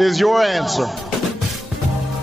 is your answer.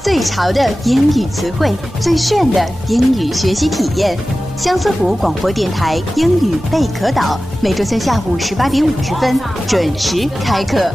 最潮的英语词汇，最炫的英语学习体验。相思湖广播电台英语贝壳岛，每周三下午十八点五十分准时开课。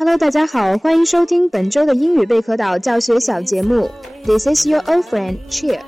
Hello，大家好，欢迎收听本周的英语贝壳岛教学小节目。This is your old friend Cheer。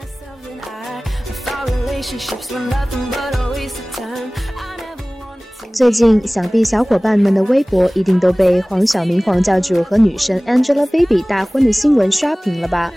最近，想必小伙伴们的微博一定都被黄晓明黄教主和女神 Angelababy 大婚的新闻刷屏了吧？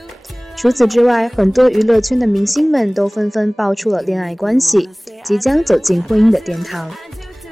除此之外，很多娱乐圈的明星们都纷纷爆出了恋爱关系，即将走进婚姻的殿堂。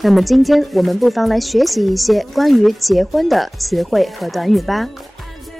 那么今天我们不妨来学习一些关于结婚的词汇和短语吧。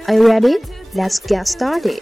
Are you ready? Let's get started.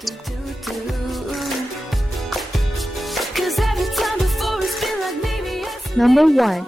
Number one,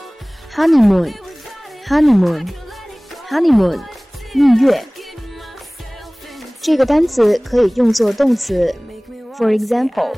honeymoon, honeymoon, honeymoon，蜜月。这个单词可以用作动词。For example,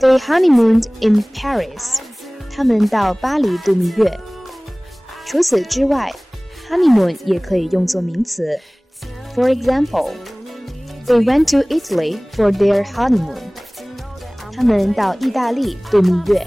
they honeymooned in Paris. 他们到巴黎度蜜月。 除此之外，honeymoon 也可以用作名词。For example, they went to Italy for their honeymoon. 他们到意大利度蜜月。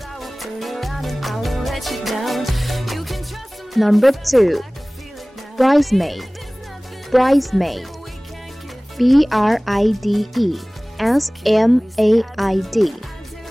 Number two, bridesmaid, bridesmaid, b r i d e s m a i d,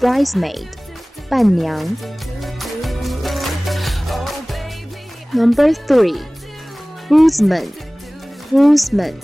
bridesmaid, 伴娘。 Number three, groomsman, groomsman,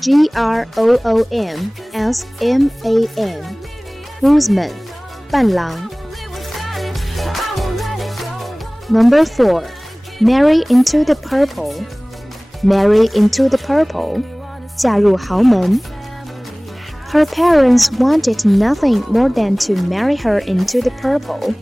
G R O O M S M A N, groomsman, 伴郎。Number four, marry into the purple, marry into the purple, 嫁入豪门。Her parents wanted nothing more than to marry her into the purple.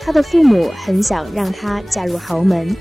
她的父母很想让她嫁入豪门。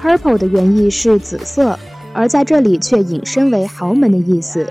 Purple 的原意是紫色，而在这里却引申为豪门的意思。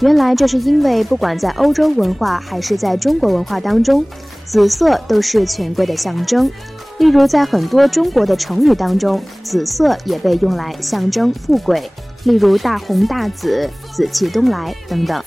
原来这是因为不管在欧洲文化还是在中国文化当中，紫色都是权贵的象征。例如，在很多中国的成语当中，紫色也被用来象征富贵，例如大红大紫、紫气东来等等。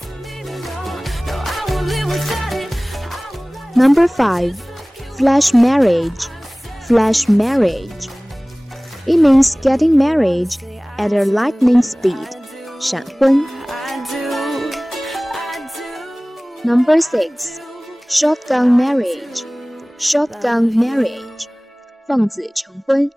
Number five. Flash marriage. Flash marriage. It means getting married at a lightning speed. 闪婚。Number six. Shotgun marriage. Shotgun marriage. 放子成婚。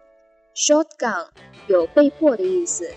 Shotgun 有被迫的意思，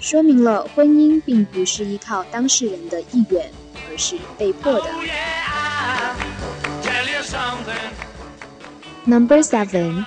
说明了婚姻并不是依靠当事人的意愿，而是被迫的。 Number seven,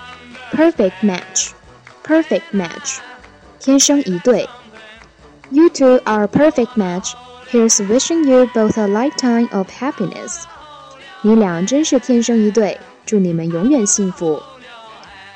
perfect match. Perfect match. 天生一对。You two are a perfect match. Here's wishing you both a lifetime of happiness. 你俩真是天生一对，祝你们永远幸福。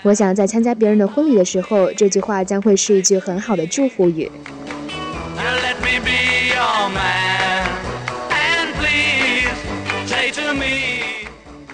我想在参加别人的婚礼的时候，这句话将会是一句很好的祝福语。 Let me be your man, and please say to me.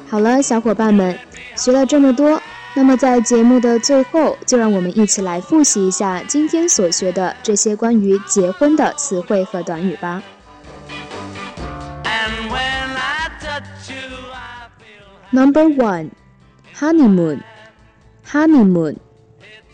好了，小伙伴们， 学了这么多，那么在节目的最后，就让我们一起来复习一下今天所学的这些关于结婚的词汇和短语吧。 And when I touch you, I feel Number one, honeymoon, honeymoon,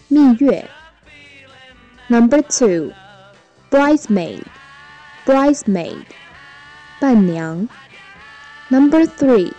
蜜月。Number two, bridesmaid, bridesmaid, 伴娘。Number three,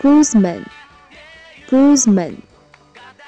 groomsman, groomsman,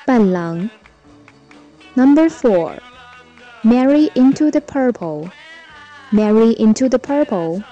伴郎。Number four, marry into the purple, marry into the purple,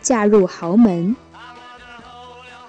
嫁入豪门。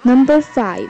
Number five,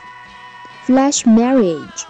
flash marriage,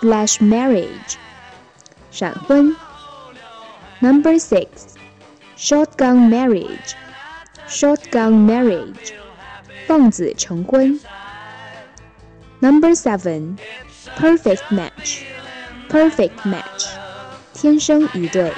flash marriage, 闪婚。Number six, shotgun marriage, shotgun marriage, 奉子成婚。 Number seven, perfect match, perfect match，天生一对。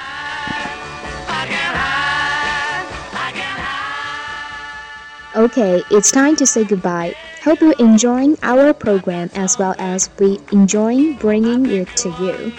Okay, it's time to say goodbye. Hope you're enjoying our program as well as we enjoying bringing it to you.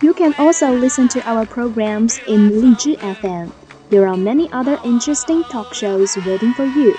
You can also listen to our programs in Lizhi FM. There are many other interesting talk shows waiting for you.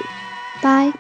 Bye.